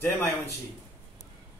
જય માયવંશી.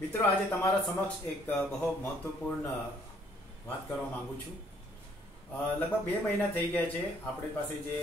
મિત્રો, આજે તમારા સમક્ષ એક બહુ મહત્વપૂર્ણ વાત કરવા માંગુ છું. લગભગ બે મહિના થઈ ગયા છે, આપણી પાસે જે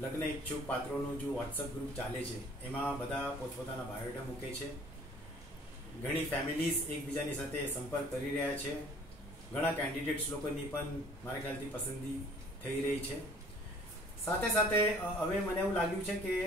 લગ્ન ઈચ્છુક પાત્રોનું જે વોટ્સઅપ ગ્રુપ ચાલે છે, એમાં બધા પોતપોતાના બાયોડેટા મૂકે છે. ઘણી ફેમિલીઝ એકબીજાની સાથે સંપર્ક કરી રહ્યા છે. ઘણા કેન્ડિડેટ્સ લોકોની પણ મારા ખ્યાલથી પસંદગી થઈ રહી છે. સાથે સાથે હવે મને એવું લાગ્યું છે કે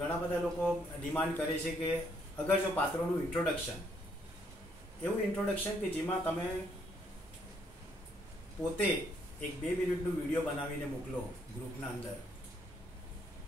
ઘણા બધા લોકો ડિમાન્ડ કરે છે કે અગર જો પાત્રોનું ઇન્ટ્રોડક્શન એવું ઇન્ટ્રોડક્શન કે જેમાં તમે પોતે એક બે મિનિટનું વીડિયો બનાવીને મોકલો ગ્રુપના અંદર.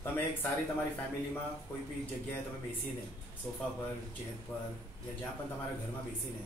તમે એક સારી તમારી ફેમિલીમાં કોઈ બી જગ્યાએ તમે બેસીને, સોફા પર, ચેર પર યા જ્યાં પણ તમારા ઘરમાં બેસીને,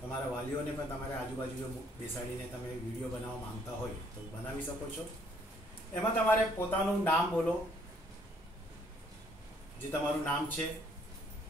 તમારા વાલીઓને પણ તમારે આજુબાજુ જો બેસાડીને તમે વીડિયો બનાવવા માંગતા હોય તો બનાવી શકો છો. એમાં તમારે પોતાનું નામ બોલો, જે તમારું નામ છે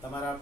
તમારા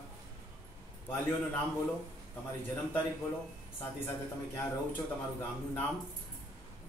વાલીઓનું નામ બોલો, તમારી જન્મ તારીખ બોલો, સાથે સાથે તમે ક્યાં રહો છો, તમારું ગામનું નામ.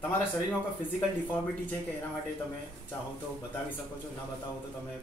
તમારા શરીરમાં કોઈ ફિઝિકલ ડિફોર્મિટી છે કે એના માટે તમે ચાહો તો બતાવી શકો છો, ન બતાવો તો તમે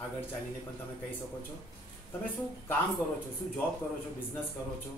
આગળ ચાલીને પણ તમે કહી શકો છો. તમે શું કામ કરો છો, શું જોબ કરો છો બિઝનેસ કરો છો?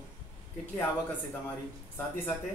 કેટલી આવક હશે તમારી? સાથે સાથે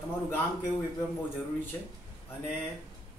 તમારું ગામ કેવું એ પણ બહુ જરૂરી છે અને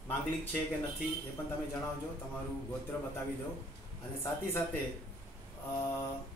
માંગલિક છે કે નથી એ પણ તમે જણાવજો, તમારું ગોત્ર બતાવી દો. અને સાથે સાથે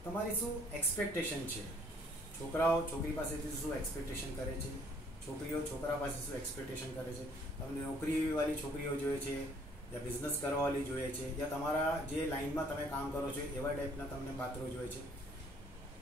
તમારી શું એક્સપેક્ટેશન છે? છોકરાઓ છોકરી પાસેથી શું એક્સપેક્ટેશન કરે છે? છોકરીઓ છોકરા પાસે શું એક્સપેક્ટેશન કરે છે? તમને નોકરીવાળી છોકરીઓ જોઈએ છે યા બિઝનેસ કરવાવાળી જોઈએ છે યા તમારા જે લાઇનમાં તમે કામ કરો છો એવા ટાઈપના તમને પાત્રો જોઈએ છે.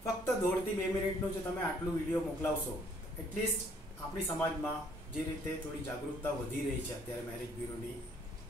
ફક્ત દોઢથી બે મિનિટનું જો તમે આટલું વીડિયો મોકલાવશો એટલીસ્ટ આપણી સમાજમાં જે રીતે થોડી જાગૃતતા વધી રહી છે અત્યારે મેરેજ બ્યુરોની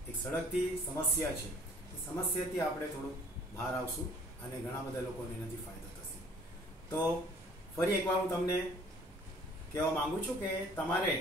એક સળગતી સમસ્યા છે. એ સમસ્યાથી આપણે થોડુંક બહાર આવશું. અને ઘણા બધા લોકોને એનાથી ફાયદો થશે. તો ફરી એકવાર હું તમને કહેવા માંગુ છું કે તમારે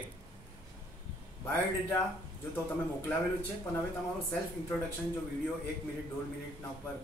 બાયોડેટા જો તો તમે મોકલાવેલું છે, પણ હવે તમારું સેલ્ફ ઇન્ટ્રોડક્શન જો વીડિયો એક મિનિટ, દોઢ મિનિટના ઉપર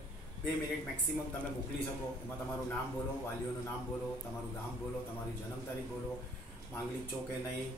બે મિનિટ મેક્સિમમ તમે મોકલી શકો. એમાં તમારું નામ બોલો, વાલીઓનું નામ બોલો, તમારું ગામ બોલો, તમારી જન્મ તારીખ બોલો, માંગલિક છો કે નહીં,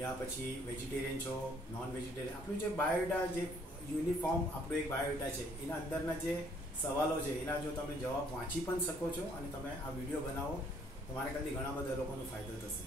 યા પછી વેજીટેરિયન છો નોન વેજીટેરિયન આપણું જે બાયોડા જે યુનિફોર્મ આપણું એક બાયોડા છે, એના અંદરના જે સવાલો છે, એના જો તમે જવાબ વાંચી પણ શકો છો અને તમે આ વીડિયો બનાવો, તો મારા ખ્યાલથી ઘણા બધા લોકોનો ફાયદો થશે.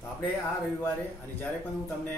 તો આપણે આ રવિવારે, અને જ્યારે પણ હું તમને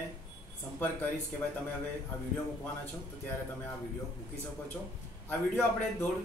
સંપર્ક કરીશ કે ભાઈ તમે હવે આ વીડિયો મૂકવાના છો, તો ત્યારે તમે આ વીડિયો મૂકી શકો છો. આ વીડિયો આપણે દોઢ,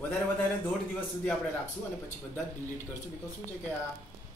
વધારે વધારે દોઢ દિવસ સુધી આપણે રાખશું અને પછી બધા જ ડિલીટ કરશું. બીકોઝ શું છે કે આ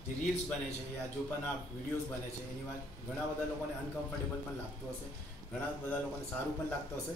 જે રીલ્સ બને છે, યા જો પણ આ વિડીયોઝ બને છે, એની વાત ઘણા બધા લોકોને અનકમ્ફર્ટેબલ પણ લાગતું હશે, ઘણા બધા લોકોને સારું પણ લાગતું હશે.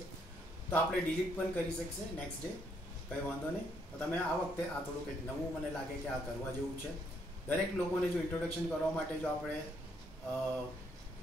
તો આપણે ડિલીટ પણ કરી શકશે નેક્સ્ટ ડે કંઈ વાંધો નહીં. તો તમે આ વખતે આ થોડું કંઈક નવું મને લાગે કે આ કરવા જેવું છે. દરેક લોકોને જો ઇન્ટ્રોડક્શન કરવા માટે જો આપણે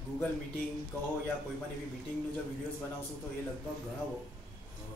ગૂગલ મીટિંગ કહો યા કોઈ પણ એવી મીટિંગનું જો વિડીયોઝ બનાવશું તો એ લગભગ ઘણા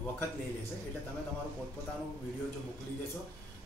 વખત લઈ લેશે. એટલે તમે તમારો પોતપોતાનો વીડિયો જો મોકલી દેશો,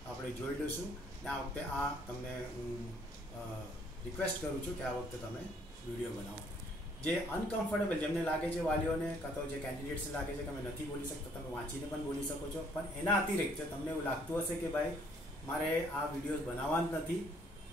આપણે જોઈ લઈશું. ને આ વખતે આ તમને હું રિક્વેસ્ટ કરું છું કે આ વખતે તમે વીડિયો બનાવો. જે અનકમ્ફર્ટેબલ જેમને લાગે છે વાલીઓને, કાં તો જે કેન્ડિડેટ્સને લાગે છે કે અમે નથી બોલી શકતા, તમે વાંચીને પણ બોલી શકો છો. પણ એના અતિરિક્ત તમને એવું લાગતું હશે કે ભાઈ, મારે આ વિડીયોઝ બનાવવા નથી,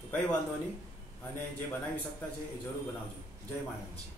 તો કંઈ વાંધો નહીં. અને જે બનાવી શકતા છે એ જરૂર બનાવજો. જય માનવજી